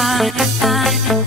I, I,